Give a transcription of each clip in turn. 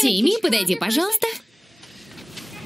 Тимми, подойди, пожалуйста.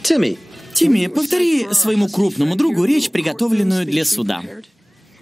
Тимми. Тимми, повтори своему крупному другу речь, приготовленную для суда.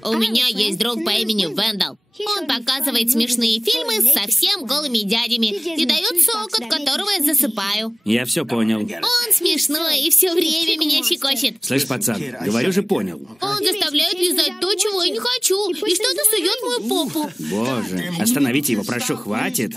У меня есть друг по имени Вендал. Он показывает смешные фильмы с совсем голыми дядями и дает сок, от которого я засыпаю. Я все понял. Он смешной и все время меня щекочет. Слышь, пацан, говорю же, понял. Он заставляет лизать то, чего я не хочу, и что-то сует мою попу. Боже, остановите его, прошу, хватит.